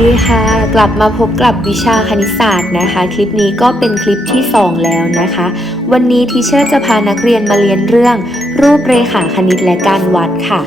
ดีค่ะ กลับมาพบกับวิชาคณิตศาสตร์นะคะ คลิปนี้ก็เป็นคลิปที่ 2 แล้วนะคะ วันนี้ทีเชอร์จะพานักเรียนมาเรียนเรื่อง รูปเรขาคณิตและการวัดค่ะ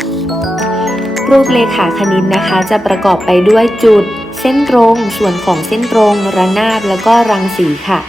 รูปเรขาคณิตนะคะ จะประกอบไปด้วยจุด เส้นตรง ส่วนของเส้นตรง ระนาบแล้วก็รังสีค่ะ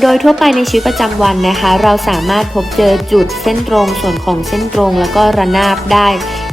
โดยทั่วไปในชีวิตประจำวันนะคะ เราสามารถพบเจอจุดเส้นตรง ส่วนของเส้นตรง แล้วก็ระนาบได้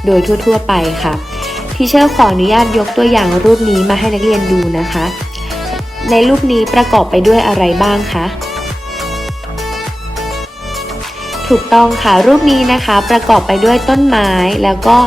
โดยทั่ว ๆ ไปค่ะ ทีเชอร์ขออนุญาตยกตัวอย่างรูปนี้มาให้นักเรียนดูนะคะ ในรูปนี้ประกอบไปด้วยอะไรบ้างคะ ถูกต้องค่ะ รูปนี้นะคะประกอบไปด้วยต้นไม้แล้วก็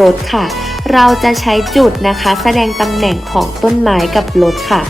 รถค่ะ เราจะใช้จุดนะคะ แสดงตำแหน่งของต้นไม้กับรถค่ะ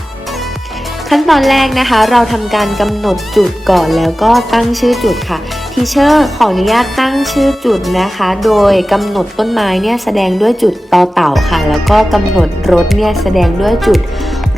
ขั้นตอนแรกนะคะ เราทำการกำหนดจุดก่อนแล้วก็ตั้งชื่อจุดค่ะ ทีเชอร์ขออนุญาตตั้งชื่อจุดนะคะ โดยกำหนดต้นไม้เนี่ยแสดงด้วยจุดต่อเต่าค่ะ แล้วก็กำหนดรถเนี่ยแสดงด้วยจุด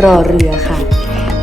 รอเรือค่ะ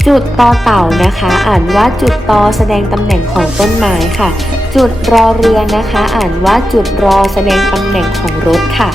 จุดต่อเต่านะคะ อ่านว่าจุดตอแสดงตำแหน่งของต้นไม้ค่ะ จุดรอเรือนะคะ อ่านว่าจุดรอแสดงตำแหน่งของรถค่ะ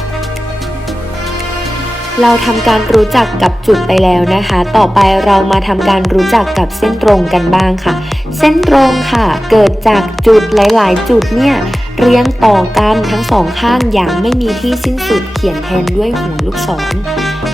เราทำการรู้จักกับจุดไปแล้วนะคะ ต่อไปเรามาทำการรู้จักกับเส้นตรงกันบ้างค่ะ เส้นตรงค่ะ เกิดจากจุดหลาย ๆ จุดเนี่ยเรียงต่อกันทั้งสองข้างอย่างไม่มีที่สิ้นสุดเขียนแทนด้วยหัวลูกศร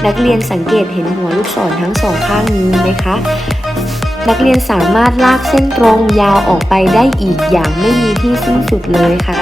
นักเรียนสังเกตเห็นหัวลูกศรทั้งสองข้างนี้ไหมคะ นักเรียนสามารถลากเส้นตรงยาวออกไปได้อีกอย่างไม่มีที่สิ้นสุดเลยค่ะ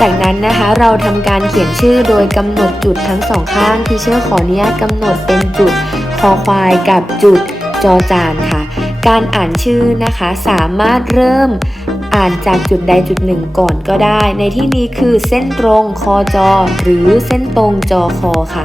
จากนั้นนะคะเราทำการเขียนชื่อโดยกำหนดจุดทั้งสองข้างที่เชื่อขออนุญาตกำหนดเป็นจุดคอควายกับจุดจอจานค่ะ การอ่านชื่อนะคะสามารถเริ่มอ่านจากจุดใดจุดหนึ่งก่อนก็ได้ ในที่นี้คือเส้นตรงคอจอ หรือเส้นตรงจอคอค่ะ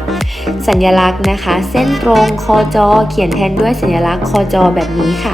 สัญลักษณ์นะคะ เส้นตรงคอจอ เขียนแทนด้วยสัญลักษณ์คอจอแบบนี้ค่ะ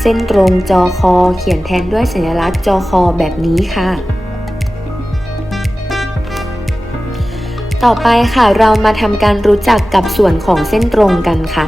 เส้นตรงจอคอ เขียนแทนด้วยสัญลักษณ์จอคอแบบนี้ค่ะ ต่อไปค่ะเรามาทำการรู้จักกับส่วนของเส้นตรงกันค่ะ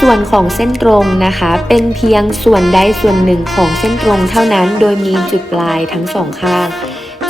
ส่วนของเส้นตรงนะคะ เป็นเพียงส่วนใดส่วนหนึ่งของเส้นตรงเท่านั้น โดยมีจุดปลายทั้งสองข้าง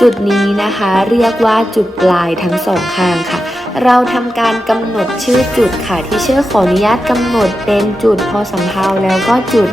จุดนี้นะคะเรียกว่าจุดปลายทั้งสองข้างค่ะ เราทำการกำหนดชื่อจุดค่ะ ที่เชื่อขออนุญาตกำหนดเป็นจุดพอสำเพาแล้วก็จุด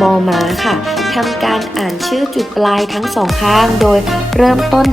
มอมาค่ะทำการอ่านชื่อจุดปลายทั้งสองข้าง โดยเริ่มต้น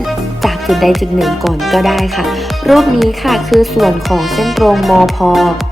จากจุดใดจุดหนึ่งก่อนก็ได้ค่ะ รูปนี้ค่ะคือส่วนของเส้นตรงมพ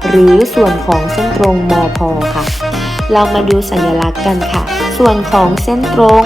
หรือส่วนของเส้นตรงมพค่ะ เรามาดูสัญลักษณ์กันค่ะ ส่วนของเส้นตรง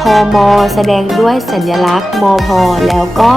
พม แสดงด้วยสัญลักษณ์มพ แล้วก็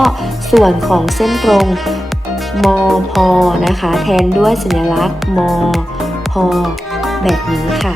ส่วนของเส้นตรงมพนะคะ แทนด้วยสัญลักษณ์มพแบบนี้ค่ะ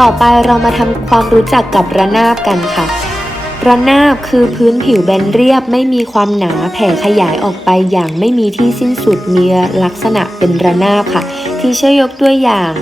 ต่อไปเรามาทำความรู้จักกับระนาบกันค่ะ ระนาบคือพื้นผิวแบนเรียบไม่มีความหนาแผ่ขยายออกไปอย่างไม่มีที่สิ้นสุดมีลักษณะเป็นระนาบค่ะ ที่เชื่อยกตัวอย่าง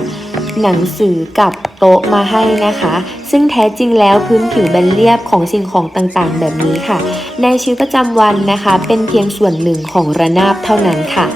หนังสือกับโต๊ะมาให้นะคะ ซึ่งแท้จริงแล้วพื้นผิวแบนเรียบของสิ่งของต่างๆ แบบนี้ค่ะ ในชีวิตประจำวันนะคะ เป็นเพียงส่วนหนึ่งของระนาบเท่านั้นค่ะ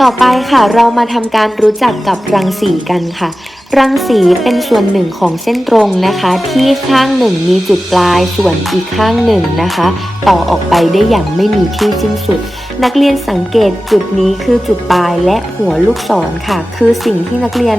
ต่อไปค่ะเรามาทำการรู้จักกับรังสีกันค่ะ รังสีเป็นส่วนหนึ่งของเส้นตรงนะคะ ที่ข้างหนึ่งมีจุดปลายส่วนอีกข้างหนึ่งนะคะ ต่อออกไปได้อย่างไม่มีที่สิ้นสุด นักเรียนสังเกตจุดนี้คือจุดปลายและหัวลูกศรค่ะ คือสิ่งที่นักเรียน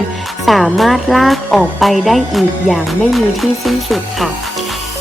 สามารถลากออกไปได้อีกอย่างไม่มีที่สิ้นสุดค่ะ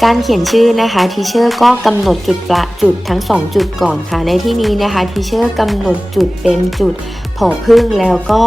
การเขียนชื่อนะคะทีเชอร์ก็กำหนดจุดประจุดทั้ง 2 จุดก่อนค่ะ ในที่นี้นะคะทีเชอร์กำหนดจุดเป็นจุดผอพึ่งแล้วก็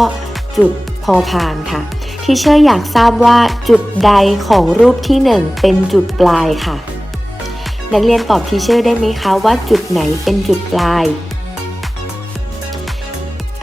จุดพอพานค่ะ ทีเชอร์อยากทราบว่าจุดใดของรูปที่ 1 เป็นจุดปลายค่ะ นักเรียนตอบทีเชอร์ได้ไหมคะว่าจุดไหนเป็นจุดปลาย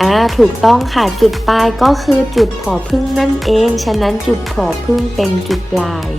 อ่าถูกต้องค่ะจุดปลายก็คือจุดผอพึ่งนั่นเอง ฉะนั้นจุดผอพึ่งเป็นจุดปลาย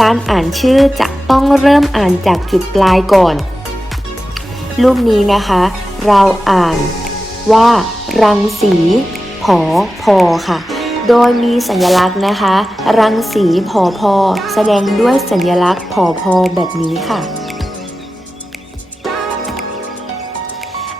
การอ่านชื่อจะต้องเริ่มอ่านจากจุดปลายก่อน รูปนี้นะคะ เราอ่านว่ารังสีผอพอค่ะ โดยมีสัญลักษณ์นะคะ รังสีผอพอแสดงด้วยสัญลักษณ์ผอพอแบบนี้ค่ะ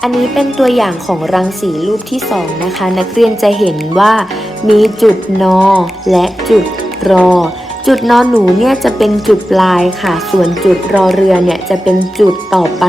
อันนี้เป็นตัวอย่างของรังสีรูปที่สองนะคะ นักเรียนจะเห็นว่ามีจุดนอและจุดรอ จุดนอนหนูเนี่ยจะเป็นจุดปลายค่ะ ส่วนจุดรอเรือเนี่ยจะเป็นจุดต่อไป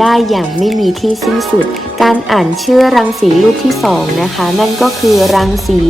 ได้อย่างไม่มีที่สิ้นสุด การอ่านชื่อรังสีรูปที่สองนะคะ นั่นก็คือรังสี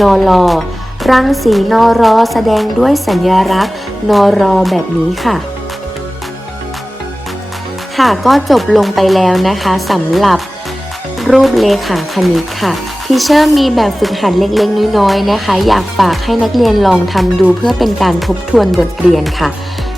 นอลอรังสีนอรอแสดงด้วยสัญลักษณ์นอรอแบบนี้ค่ะ ค่ะก็จบลงไปแล้วนะคะสำหรับรูปเลขาคณิตค่ะทีเชอร์มีแบบฝึกหัดเล็กๆ น้อยๆนะคะ อยากฝากให้นักเรียนลองทำดูเพื่อเป็นการทบทวนบทเรียนค่ะ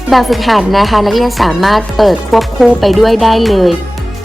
แบบฝึกหัดนะคะ นักเรียนสามารถเปิดควบคู่ไปด้วยได้เลย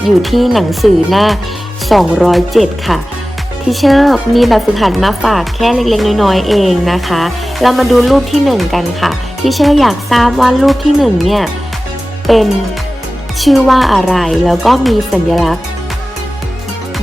อยู่ที่หนังสือหน้า 207 ค่ะ ทีเชอร์มีแบบฝึกหัดมาฝากแค่เล็กๆ น้อยๆ เองนะคะ เรามาดูรูปที่ 1 กันค่ะทีเชอร์อยากทราบว่ารูปที่1เนี่ยเป็นชื่อว่าอะไร แล้วก็มีสัญลักษณ์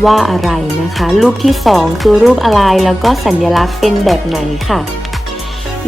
ว่าอะไรนะคะ รูปที่ 2 คือรูปอะไรแล้วก็สัญลักษณ์เป็นแบบไหนค่ะ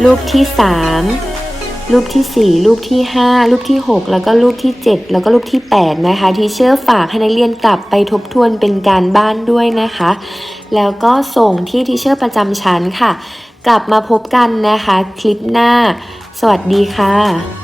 รูปที่ 3 รูปที่ 4 รูปที่ 5 รูปที่ 6 แล้วก็รูปที่ 7 แล้วก็รูปที่ 8 นะคะทีเชอร์ฝากให้นักเรียนกลับไปทบทวนเป็นการบ้านด้วยนะคะ แล้วก็ส่งที่ทีเชอร์ประจำชั้นค่ะ กลับมาพบกันนะคะ คลิปหน้า สวัสดีค่ะ